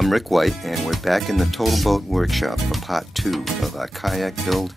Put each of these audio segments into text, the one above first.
I'm Rick White, and we're back in the TotalBoat Workshop for part two of our kayak build,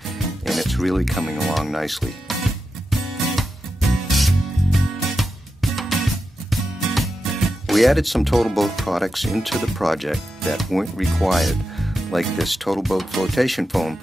and it's really coming along nicely. We added some TotalBoat products into the project that weren't required, like this TotalBoat flotation foam,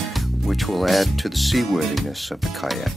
which will add to the seaworthiness of the kayak.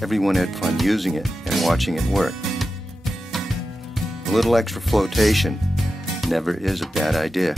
Everyone had fun using it and watching it work. A little extra flotation never is a bad idea.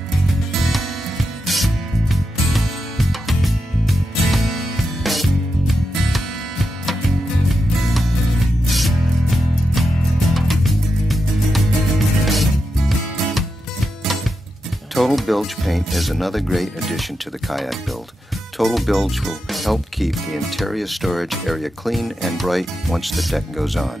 Total Bilge paint is another great addition to the kayak build. Total Bilge will help keep the interior storage area clean and bright once the deck goes on.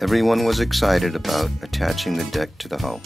Everyone was excited about attaching the deck to the hull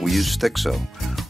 we use Thixo,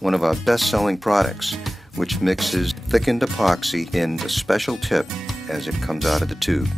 one of our best-selling products, which mixes thickened epoxy in the special tip as it comes out of the tube.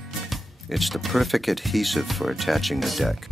It's the perfect adhesive for attaching the deck.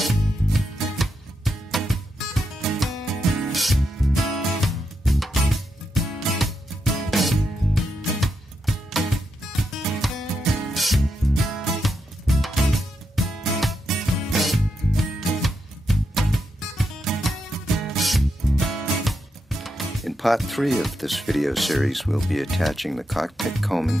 Part 3 of this video series, we'll be attaching the cockpit coaming,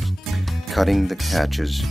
cutting the hatches,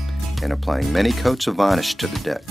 and applying many coats of varnish to the deck.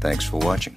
Thanks for watching.